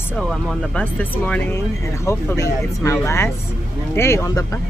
So I'm on the bus this morning and hopefully it's my last day on the bus.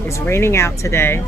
It's raining out today.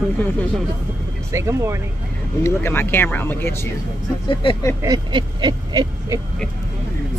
Say good morning. When you look at my camera, I'm gonna get you.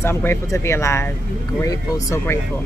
so I'm grateful to be alive. Grateful, so grateful.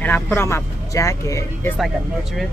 And I put on my jacket. It's like a midriff.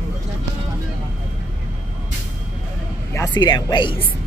Y'all see that waist?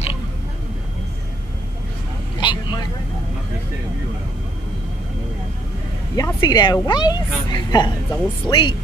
Y'all see that waist? Don't sleep.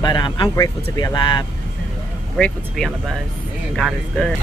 But um, I'm grateful to be alive. Grateful to be on the bus. God is good.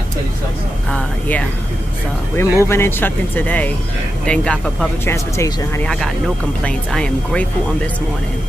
Uh, yeah. So we're moving and chucking today. Thank God for public transportation, honey. I got no complaints. I am grateful on this morning.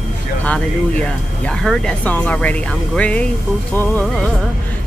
Hallelujah. Y'all heard that song already. I'm grateful for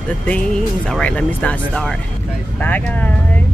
the things. All right, let me not start. Bye, guys.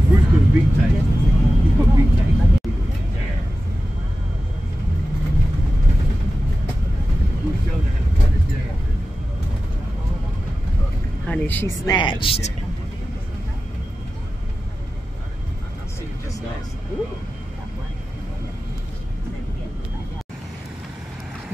Honey, she snatched.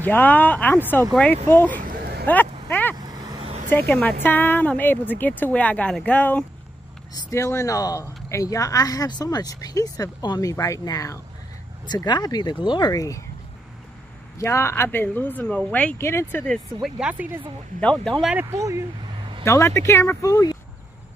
Y'all, I'm so grateful. Taking my time, I'm able to get to where I gotta go. Still in all. And y'all, I have so much peace on me right now. To God be the glory. Y'all, I've been losing my weight. Get into this. Y'all see this? Don't don't let it fool you. Don't let the camera fool you.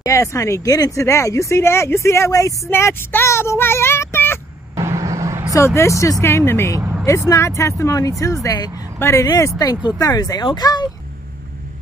Yes, honey, get into that. You see that? You see that way snatched all the way up? So this just came to me. It's not Testimony Tuesday, but it is Thankful Thursday, okay?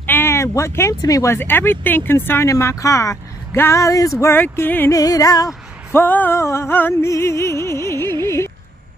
And what came to me was everything concerning my car. God is working it out for me.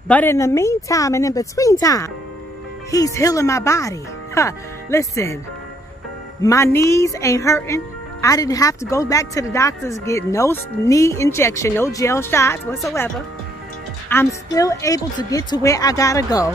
But in the meantime and in between time, he's healing my body. Huh. Listen, my knees ain't hurting. I didn't have to go back to the doctors get no knee injection, no gel shots whatsoever. I'm still able to get to where I gotta go.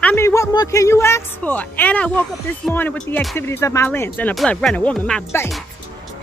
I mean, what more can you ask for? And I woke up this morning with the activities of my limbs and a blood running warm in my veins.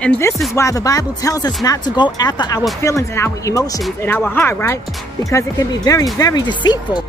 And this is why the Bible tells us not to go after our feelings and our emotions and our heart, right? Because it can be very, very deceitful.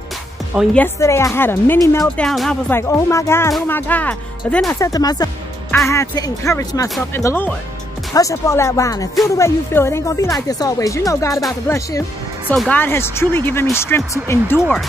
On yesterday, I had a mini meltdown. I was like, oh my God, oh my God. But then I said to myself, I had to encourage myself in the Lord. Hush up all that whining. Feel the way you feel. It ain't to be like this always. You know God about to bless you. So God has truly given me strength to endure.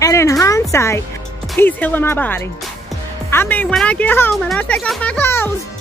And in hindsight, he's healing my body. I mean, when I get home and I take off my clothes,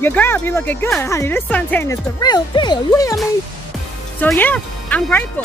your girl be looking good, honey. This suntan is the real deal. You hear me? So yeah, I'm grateful.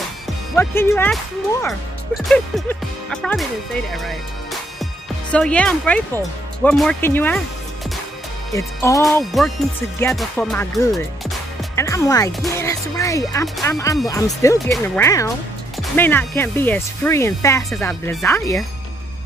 What can you ask for more? I probably didn't say that right. So yeah, I'm grateful. What more can you ask? It's all working together for my good. And I'm like, yeah, that's right. I'm, I'm, I'm, I'm still getting around. May not can't be as free and fast as I desire,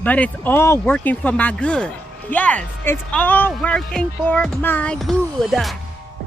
but it's all working for my good. Yes, it's all working for my good.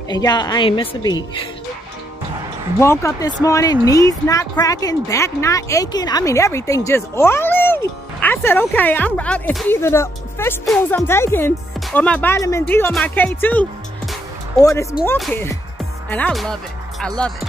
And y'all, I ain't miss a beat. Woke up this morning, knees not cracking, back not aching. I mean, everything just oily. I said, okay, I'm. It's either the fish pills I'm taking, or my vitamin D, or my K2, or this walking. And I love it. I love it.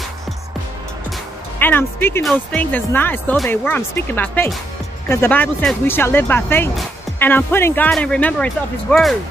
And I'm speaking those things as not as though they were. I'm speaking by faith, because the Bible says we shall live by faith. And I'm putting God in remembrance of His word.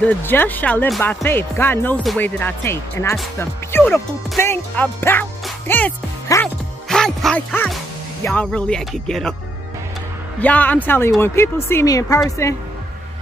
The just shall live by faith. God knows the way that I take. And that's the beautiful thing about this. Hi, hi, hi, hi. Y'all really, I could get up. Y'all, I'm telling you, when people see me in person,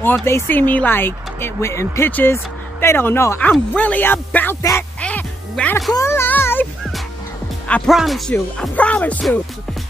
or if they see me like it, in pictures, they don't know. I'm really about that eh, radical life. I promise you. I promise you.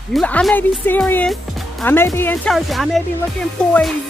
You, I may be serious. I may be in church. I may be looking poised.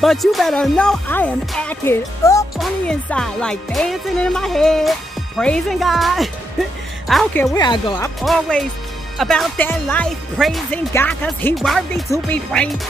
But you better know I am acting up on the inside, like dancing in my head, praising God. I don't care where I go. I'm always about that life, praising God because he worthy to be praised.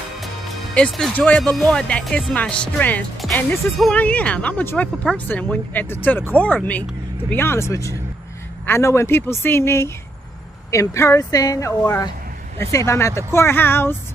It's the joy of the Lord that is my strength. And this is who I am. I'm a joyful person when the, to the core of me, to be honest with you. I know when people see me in person or let's say if I'm at the courthouse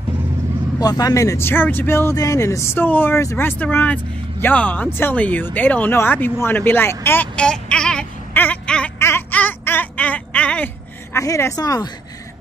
or if I'm in a church building, in the stores, restaurants, y'all, I'm telling you, they don't know. I be wanting to be like, eh, eh, eh, eh, eh, eh, eh, eh, eh, eh. I hear that song.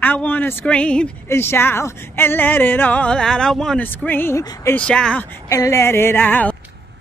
I want to scream and shout and let it all out. I want to scream and shout and let it out.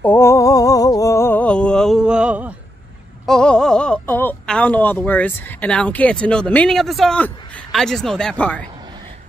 Oh, oh, oh, oh, oh, oh. I don't know all the words and I don't care to know the meaning of the song. I just know that part.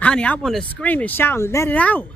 Honey, I want to scream and shout and let it out.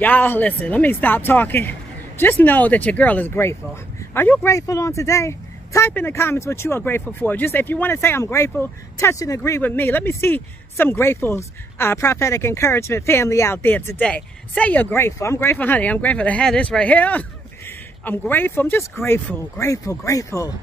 Y'all, listen, let me stop talking. Just know that your girl is grateful. Are you grateful on today? Type in the comments what you are grateful for. Just if you want to say I'm grateful, touch and agree with me. Let me see some grateful uh, prophetic encouragement family out there today. Say you're grateful. I'm grateful, honey. I'm grateful to have this right here. I'm grateful. I'm just grateful, grateful, grateful.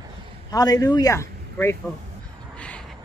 Hallelujah. Grateful.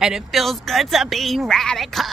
And it feels good to be radical.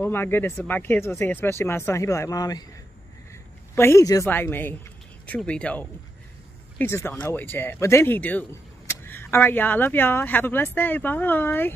Oh my goodness, if my kids was here, especially my son, he'd be like, Mommy, but he just like me, truth be told. He just don't know it yet. But then he do. All right, y'all. I love y'all. Have a blessed day. Bye.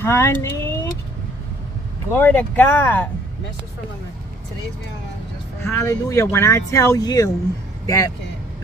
Honey. Glory to God. Message from Mama. Today's video just for Hallelujah. When I tell you that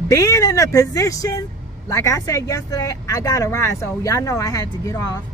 being in a position, like I said yesterday, I got a ride. So y'all know I had to get off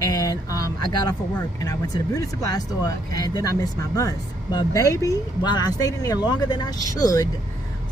and um, I got off of work and I went to the beauty supply store and then I missed my bus. But baby, while I stayed in there longer than I should,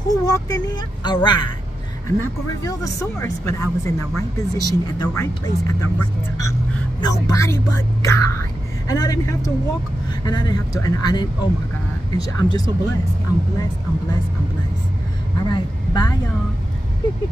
who walked in there? A ride. I'm not gonna reveal the source, but I was in the right position at the right place at the right time. Nobody but God. And I didn't have to walk and I didn't have to, and I didn't, oh my God. And I'm just so blessed. I'm blessed, I'm blessed, I'm blessed. All right, bye y'all.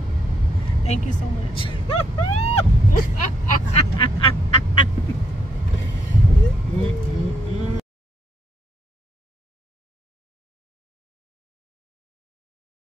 Thank you so much.